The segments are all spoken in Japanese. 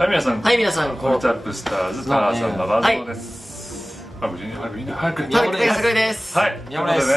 はい皆さんはい皆さんこんにちはアップスターズターさんババゾノです。はい。無事に早くみんな早く。はいはい桜井です。はい、ということでね、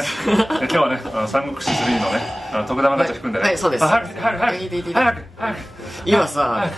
え 今日はね、あの三国志3のね、あの特玉ガチャ引くんでね、はいはいそうです。あ早く、早く、早く、いいいいいい早く、早く、今さ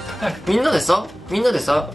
みんなでさみんなでさ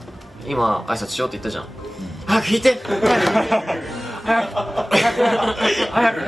今挨拶しようって言ったじゃん。早く引いて。早く引いて早く、早く、早く、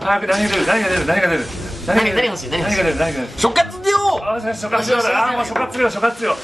早く、何が出る、何が出る、何が出る、何何欲しい何欲しい。何が出る、何が出る。諸葛亮あ、諸葛亮だ、あ、もう諸葛亮、諸葛亮。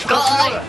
諸葛亮だ。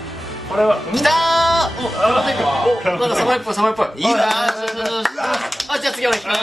これは、来たー。おおなんか侍っぽい侍っぽいいいなあじゃあ次俺引きま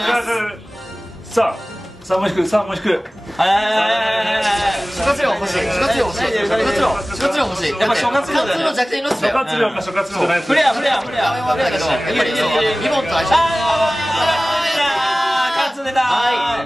す。さあ、さあもく、さあもう引く。諸葛亮欲しい。諸葛亮欲しい。諸葛亮諸葛亮欲しい。やっぱ諸葛亮だよ諸よ葛亮か諸葛亮じゃないフレアフレアフレア。あれだけど。やっぱりそう。リボンと相性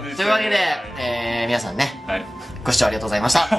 というわけでえー皆さんねはい。ご視聴ありがとうございました。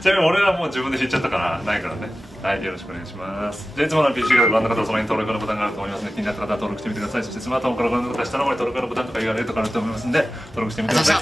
ちなみに俺はもう自分で引いちゃったからないからね。はいよろしくお願いします。じゃあいつもの PC からご覧の方はその辺に登録のボタンがあると思いますので気になった方は登録してみてください。そしてスマートフォンからご覧の方は下の方に登録のボタンとか URL とかあると思いますので登録してみてください。あ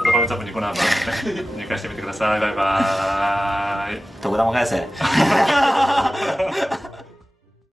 あとファミツアップニコナンバーね入会してみてください。バイバーイ 徳玉返せ